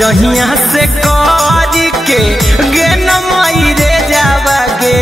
जहिया से कर के गे नमई रे जावागे।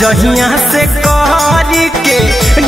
जहिया से कर के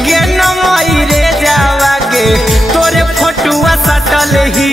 गे नमई रे जावागे। तोरे फोटुआ सटल ही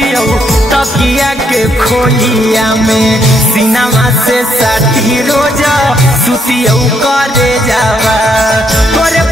तकिया के खोलिया में। सिनेमा से साथी रोज सुतियौ करे जावा। तोरे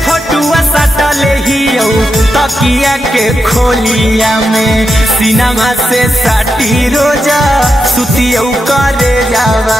तकिया के खोलिया में। सिनेमा से साटी रोजा, सुतियौ करे जावा।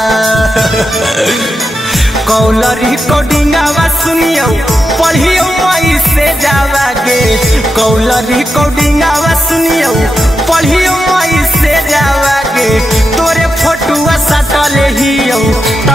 कौलर रिकॉर्डिंगवा सुनियो, पढ़ियो मई से जावा गे। कौलर रिकॉर्डिंगवा सुनियो, पढ़ियो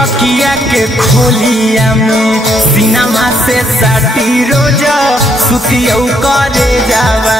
तकिया के खोलिया में। सिनेमा से साटी रोजा सुतियौ करे जावा।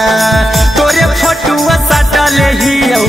तोरे फोटुआ सटल हियो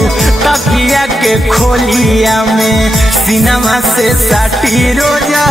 तकिया के खोलिया में। सिनेमा से साटी रोजा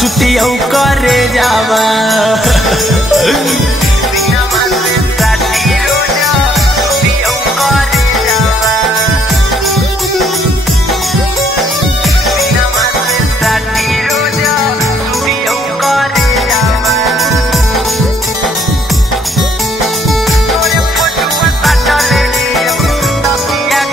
सुतियौ करे जावा।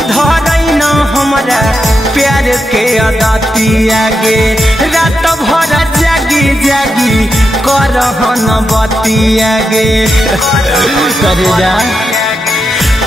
धरई न हमरा प्यार के अदतिया गे। रात भर जागी जागी करहन बतिया गे। करे जा।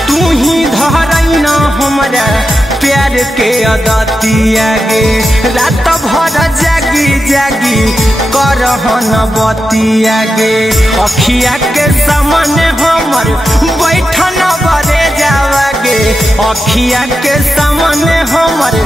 तू ही धरई न हमरा प्यार के अदतिया गे। रात भर जागी जागी करहन बतिया गे। अखिया के सामने हमर गे अखिया के सामने हमर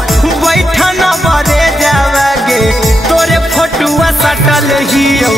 बैठन बरे जावा गे। तोरे फोटुआ सटल हियो,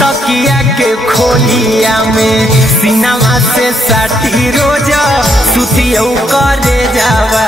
तकिया के खोलिया में। सिनेमा से साटी रोजा सुतियौ करे जावा।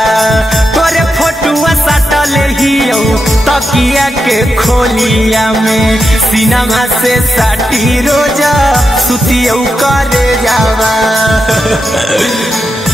तोरे फोटुआ सटल हियो, तकिया के खोलिया में। सिनेमा से साटी रोजा सुतियौ करे जावा।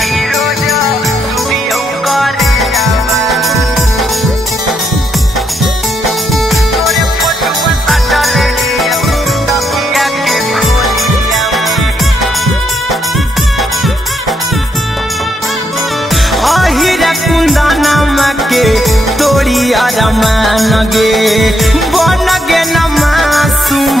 अरमान गे बन गे न मासूम,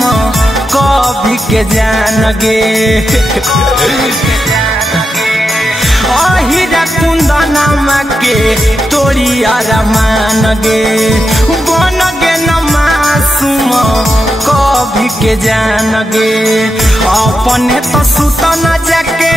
कभी के जान गे अहिरा कुंदना के तोरी अरमान गे बन गे न मासूम, कभी के जान गे अपने तो सुत न जाके,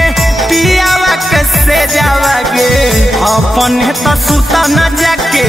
पियावा के से जावा गे अपने तो सुत न जाके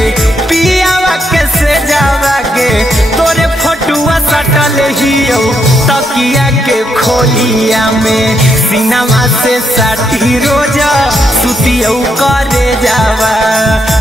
तकिया के खोलिया में। सिनेमा से साटी रोजा, सुती करे जावा।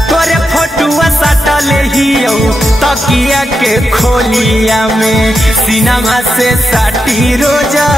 तोरे फोटुआ सटल हियो तकिया के खोलिया में। सिनेमा से साटी रोजा,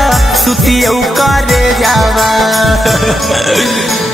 सुती करे जावा।